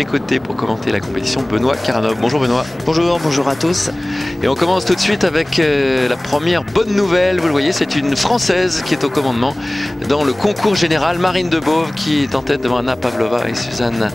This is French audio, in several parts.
mes côtés pour commenter la compétition, Benoît Karanov. Bonjour Benoît. Bonjour, bonjour à tous. Et on commence tout de suite avec euh, la première bonne nouvelle. Vous le voyez, c'est une Française qui est au commandement dans le concours général. Marine Debove qui est en tête devant Anna Pavlova et Suzanne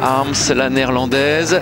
Arms, la néerlandaise.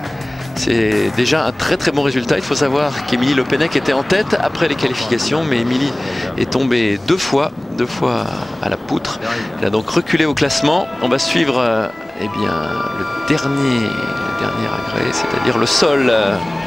C'est déjà un très très bon résultat. Il faut savoir qu'Emilie Lopenec était en tête après les qualifications, mais Émilie est tombée deux fois, deux fois à la poutre. Elle a donc reculé au classement. On va suivre euh, eh bien, le dernier, le dernier agrès, c'est-à-dire le sol.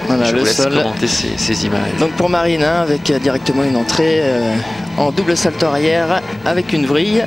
Voilà, Je le vous laisse sol. commenter ces, ces images. Donc pour Marine, hein, avec euh, directement une entrée euh, en double salto arrière avec une vrille.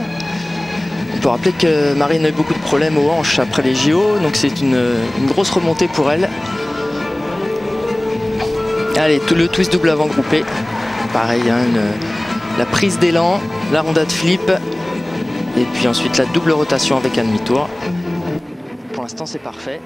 On peut rappeler que Marine a eu beaucoup de problèmes aux hanches après les JO, donc c'est une, une grosse remontée pour elle. Allez, tout le twist double avant groupé. Pareil, hein, une- la prise d'élan, la rondade flip, et puis ensuite la double rotation avec un demi-tour. Pour l'instant, c'est parfait.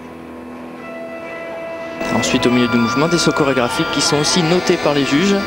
Ensuite, au milieu du mouvement, des sauts chorégraphiques qui sont aussi notés par les juges.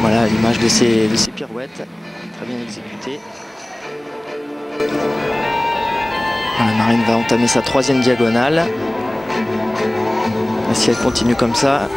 Voilà l'image de ces, de ces pirouettes, très bien exécutées. Voilà, Marine va entamer sa troisième diagonale. Si elle continue comme ça,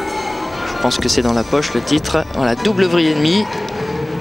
je pense que c'est dans la poche le titre. Voilà, double vrille et demi.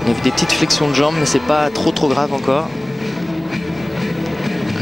On a vu des petites flexions de jambes, mais c'est pas trop trop grave encore.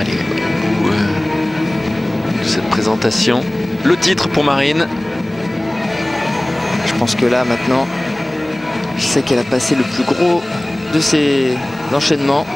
Allez, au bout de cette présentation, le titre pour Marine. Je pense que là maintenant, je sais qu'elle a passé le plus gros de ses enchaînements.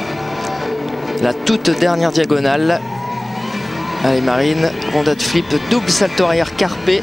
La toute dernière diagonale. Allez Marine, rondade flip, double salto arrière carpé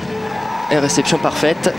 et réception parfaite.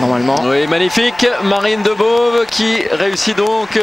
Normalement, Oui, magnifique. Marine Debove qui réussit donc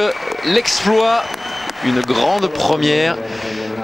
l'exploit. Une grande première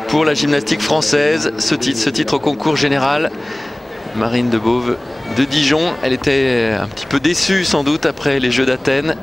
pour la gymnastique française. Ce titre, au concours général. Marine Debove de Dijon. Elle était un petit peu déçue sans doute après les Jeux d'Athènes.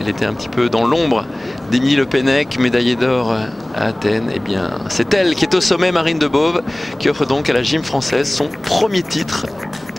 Elle était un petit peu dans l'ombre d'Émilie Le Pennec, médaillée d'or à Athènes. Eh bien, c'est elle qui est au sommet, Marine Debove, qui offre donc à la gym française son premier titre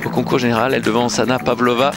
au concours général. Elle devance Anna Pavlova.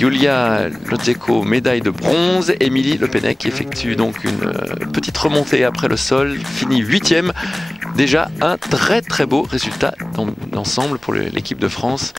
Yulia Lodzeko, médaille de bronze. Émilie Le Pennec qui effectue donc une euh, petite remontée après le sol, finit huitième. Déjà un très très beau résultat dans l'ensemble pour l'équipe de France.